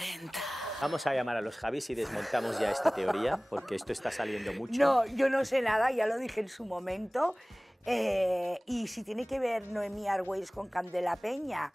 40. Vamos a llamar a los Javis y desmontamos ya esta teoría, porque esto está saliendo mucho. No, yo no sé nada, ya lo dije en su momento. Eh, y si tiene que ver Noemí Argüelles con Candela Peña,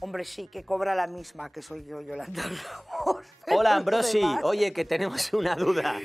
hombre, sí, que cobra la misma que soy yo, Yolanda Ramos. Hola Ambrosi, oye, que tenemos una duda.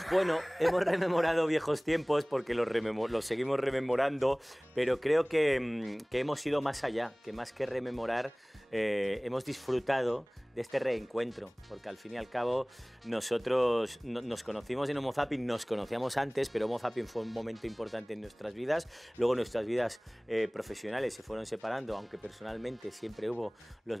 Bueno, hemos rememorado viejos tiempos porque los, los seguimos rememorando, pero creo que, mm, que hemos ido más allá, que más que rememorar, eh, hemos disfrutado de este reencuentro, porque al fin y al cabo nosotros no- nos conocimos en Homo Zapping, nos conocíamos antes, pero Homo Zapping fue un momento importante en nuestras vidas, luego nuestras vidas eh, profesionales se fueron separando, aunque personalmente siempre hubo los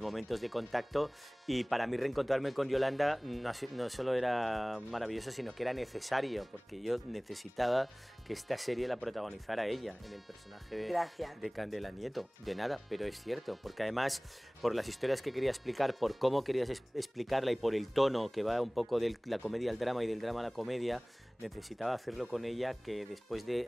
momentos de contacto, y para mí reencontrarme con Yolanda no, no solo era maravilloso, sino que era necesario, porque yo necesitaba que esta serie la protagonizara ella, en el personaje de, Gracias. de Candela Nieto. De nada, pero es cierto, porque además, por las historias que quería explicar, por cómo querías es- explicarla y por el tono que va un poco de la comedia al drama y del drama a la comedia, necesitaba hacerlo con ella, que después de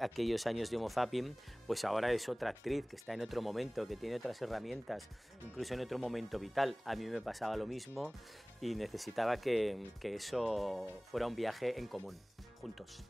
aquellos años de Homo Zapping, pues ahora es otra actriz, que está en otro momento, que tiene otras herramientas, incluso en otro momento vital. A mí me pasaba lo mismo y necesitaba que, que eso fuera un viaje en común, juntos.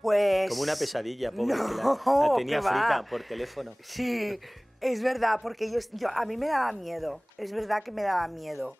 Pues... Como una pesadilla, pobre, que la- No, la, tenía frita por teléfono. Sí, es verdad, porque yo, yo- a mí me daba miedo, es verdad que me daba miedo,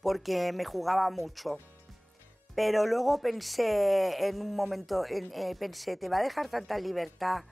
porque me jugaba mucho. Pero luego pensé en un momento, en- eh, pensé, te va a dejar tanta libertad,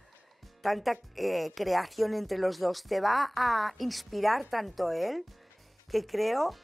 tanta eh, creación entre los dos, te va a inspirar tanto él, que creo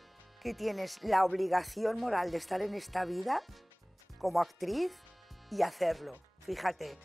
que tienes la obligación moral de estar en esta vida como actriz y hacerlo. Fíjate,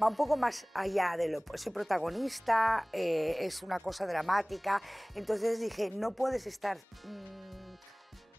va un poco más allá de lo... Soy protagonista, eh, es una cosa dramática, entonces dije, no puedes estar... mm,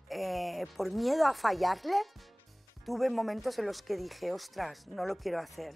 eh, por miedo a fallarle, tuve momentos en los que dije, ostras, no lo quiero hacer.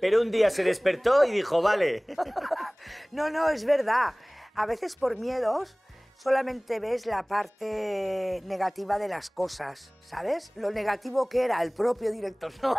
Pero un día se despertó y dijo, vale. No, no, es verdad. A veces por miedos solamente ves la parte negativa de las cosas, ¿sabes? Lo negativo que era el propio director. No.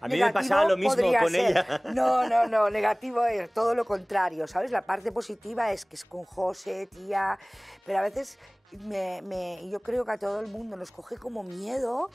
A mí me pasaba lo mismo con ser. ella. No, no, no, negativo es todo lo contrario, ¿sabes? La parte positiva es que es con José, tía, pero a veces me- me- yo creo que a todo el mundo nos coge como miedo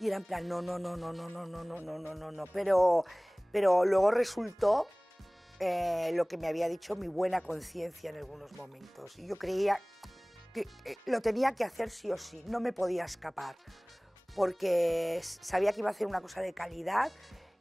y era en plan, no, no, no, no, no, no, no, no, no, no, no, no, pero, pero luego resultó eh, lo que me había dicho mi buena conciencia en algunos momentos. Y yo creía que eh, lo tenía que hacer sí o sí, no me podía escapar, porque sabía que iba a hacer una cosa de calidad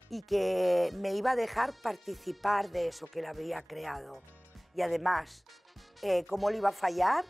y que me iba a dejar participar de eso que él había creado. Y además, eh, ¿cómo le iba a fallar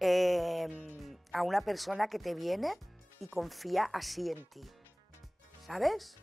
eh, a una persona que te viene y confía así en ti? ¿Sabes?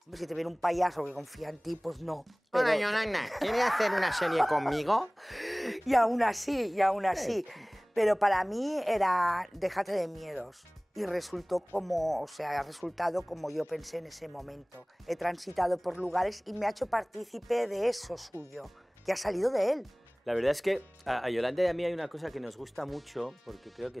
Hombre, Si te viene un payaso que confía en ti, pues no. Hola, pero- Yolanda, ¿quieres hacer una serie conmigo? y aún así, y aún así. Pero para mí era déjate de miedos. Y resultó como, o sea, ha resultado como yo pensé en ese momento. He transitado por lugares y me ha hecho partícipe de eso suyo, que ha salido de él. La verdad es que a, a Yolanda y a mí hay una cosa que nos gusta mucho, porque creo que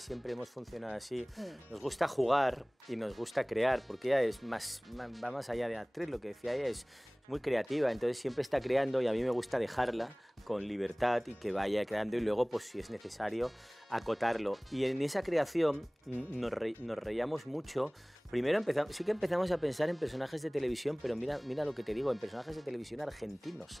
siempre hemos funcionado así. Mm. Nos gusta jugar y nos gusta crear, porque ella es más, va más allá de actriz, lo que decía ella es muy creativa, entonces siempre está creando y a mí me gusta dejarla con libertad y que vaya creando y luego, pues si es necesario, acotarlo. Y en esa creación nos, re- nos reíamos mucho. Primero empezamos, sí que empezamos a pensar en personajes de televisión, pero mira, mira lo que te digo, en personajes de televisión argentinos.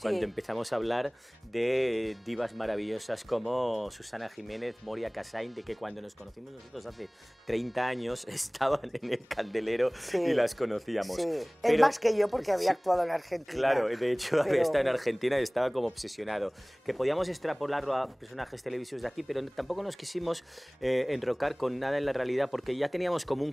Cuando Sí. empezamos a hablar de divas maravillosas como Susana Jiménez, Moria Casain, de que cuando nos conocimos nosotros hace 30 años estaban en el candelero Sí. y las conocíamos. Sí. Él Pero- más que yo porque había actuado en Argentina. Claro, de hecho había Pero- estado en Argentina y estaba como obsesionado. Que podíamos extrapolarlo a personajes televisivos de aquí, pero tampoco nos quisimos eh, enrocar con nada en la realidad porque ya teníamos como un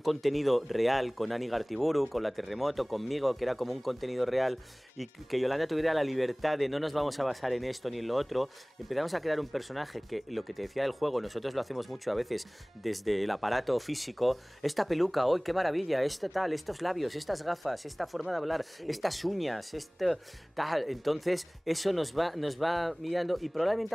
contenido real con Ani Gartiburu, con La Terremoto, conmigo, que era como un contenido real y que Yolanda tuviera la libertad de no nos vamos a basar en esto ni en lo otro. Empezamos a crear un personaje que lo que te decía del juego, nosotros lo hacemos mucho a veces desde el aparato físico. Esta peluca, hoy qué maravilla! Este tal, estos labios, estas gafas, esta forma de hablar, estas uñas, esto tal. Entonces, eso nos va, nos va mirando y probablemente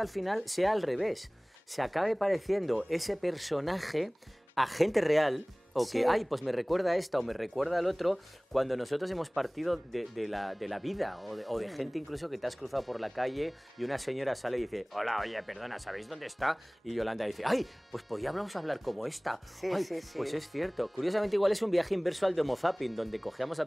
al final sea al revés. Se acabe pareciendo ese personaje a gente real o que, ay, pues me recuerda a esta o me recuerda al otro, cuando nosotros hemos partido de, de la, de la vida o de, o Mm. gente incluso que te has cruzado por la calle y una señora sale y dice, hola, oye, perdona, ¿sabéis dónde está? Y Yolanda dice, ay, pues podíamos hablar como esta. Sí, Ay, sí, sí. Pues es cierto. Curiosamente igual es un viaje inverso al de Homo Zapping, donde cogíamos a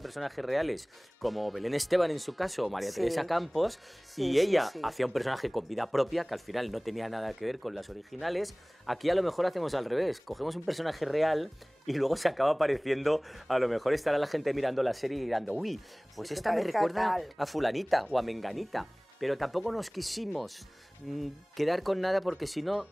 personajes reales como Belén Esteban en su caso o María. Teresa Campos y ella hacía un personaje con vida propia que al final no tenía nada que ver con las originales. Aquí a lo mejor hacemos al revés, cogemos un personaje real y luego se acaba apareciendo, a lo mejor estará la gente mirando la serie y mirando, uy, pues Sí, esta me recuerda tal". a fulanita o a menganita. Pero tampoco nos quisimos mm, quedar con nada porque si no,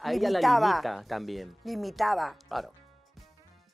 a ella la Limitaba. limita también. Limitaba. Claro.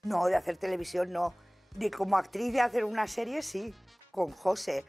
No, de hacer televisión no. De como actriz de hacer una serie sí, con José.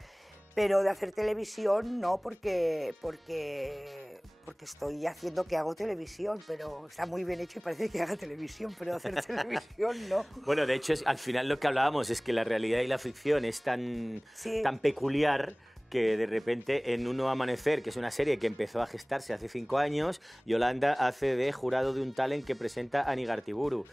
Pero de hacer televisión no, porque, porque, porque estoy haciendo que hago televisión, pero está muy bien hecho y parece que haga televisión, pero hacer televisión no. Bueno, de hecho, es- al final lo que hablábamos es que la realidad y la ficción es tan, Sí. tan peculiar que de repente en Un Nuevo Amanecer, que es una serie que empezó a gestarse hace cinco años, Yolanda hace de jurado de un talent que presenta a Nigartiburu.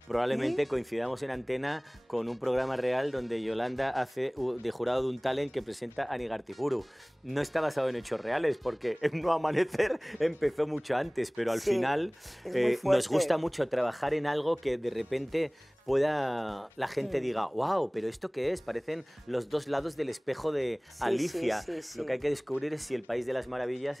Probablemente ¿Sí? coincidamos en antena con un programa real donde Yolanda hace de jurado de un talent que presenta a Nigartiburu. No está basado en hechos reales porque Un Nuevo Amanecer empezó mucho antes, pero al Sí, final eh, nos gusta mucho trabajar en algo que de repente pueda la gente Mm. diga, wow, pero ¿esto qué es? Parecen los dos lados del espejo de sí, Alicia. sí, sí. Lo que hay que descubrir es si el País de las Maravillas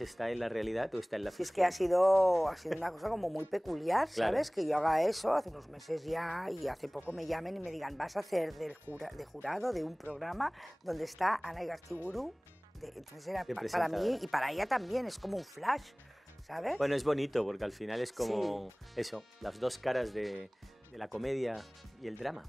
está en la realidad o está en la Si es ficción. que ha sido, ha sido una cosa como muy peculiar, Claro. ¿sabes? Que yo haga eso hace unos meses ya y hace poco me llamen y me digan, vas a hacer del jura- de jurado de un programa donde está Ana Igartiburu. Entonces era pa- para mí y para ella también, es como un flash, ¿sabes? Bueno, es bonito porque al final es como eso, las dos caras de, de la comedia y el drama.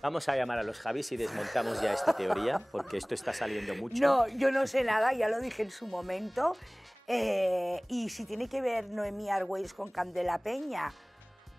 Vamos a llamar a los Javis y desmontamos ya esta teoría, porque esto está saliendo mucho. No, yo no sé nada, ya lo dije en su momento. Eh, y si tiene que ver Noemí Argüelles con Candela Peña,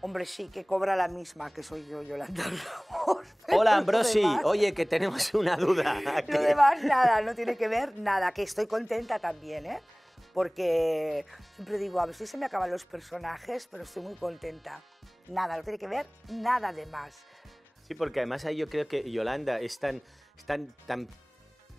hombre, sí, que cobra la misma que soy yo, Yolanda Ramos. Hola Ambrosi, demás- oye, que tenemos una duda. Lo demás, nada, no tiene que ver nada, que estoy contenta también, ¿eh? Porque siempre digo, a ver si se me acaban los personajes, pero estoy muy contenta. Nada, no tiene que ver nada de más. Sí, porque además ahí yo creo que Yolanda es tan, tan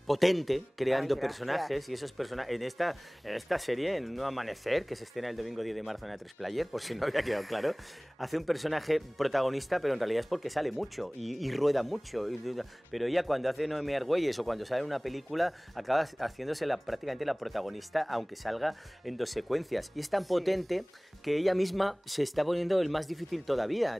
potente creando Ay, personajes y esos personajes en esta, en esta serie, en Nuevo Amanecer, que se estrena el domingo 10 de marzo en A3 Player, por si no había quedado claro, hace un personaje protagonista, pero en realidad es porque sale mucho y, y rueda mucho. y- pero ella cuando hace Noemi Argüelles o cuando sale en una película, acaba haciéndose la, prácticamente la protagonista, aunque salga en dos secuencias. Y es tan potente que ella misma se está poniendo el más difícil todavía.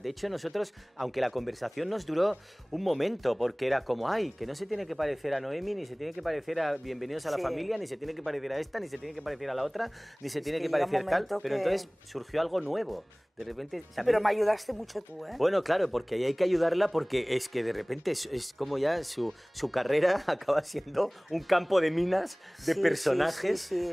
De hecho, nosotros, aunque la conversación nos duró un momento, porque era como, ay, que no se tiene que parecer a Noemi, ni se tiene que parecer a Bienvenidos a la Sí. familia, ni se tiene que parecer a esta, ni se tiene que parecer a la otra, ni se Es tiene que parecer tal. Pero que- entonces surgió algo nuevo. De repente... Sí, pero me ayudaste mucho tú, ¿eh? bueno, claro, porque ahí hay que ayudarla porque es que de repente es, es como ya su, su carrera acaba siendo un campo de minas de Sí, personajes sí,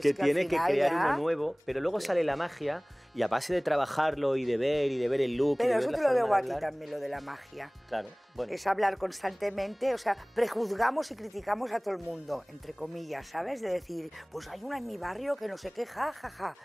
que, que tiene que crear ya- uno nuevo, pero luego sale la magia y a base de trabajarlo y de ver y de ver el look. Pero eso te lo debo de a ti también, lo de la magia. Claro, bueno. Es hablar constantemente, o sea, prejuzgamos y criticamos a todo el mundo, entre comillas, ¿sabes? De decir, pues hay una en mi barrio que no sé qué, ja, ja, ja.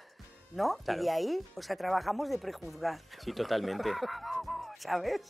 ¿No? Claro. Y de ahí, o sea, trabajamos de prejuzgar, Sí, totalmente. ¿sabes?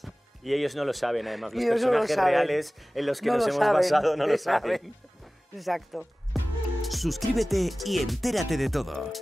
Y ellos no lo saben, además, los no lo personajes reales en los que No nos lo hemos saben, basado no lo saben. saben. Exacto. Suscríbete y entérate de todo.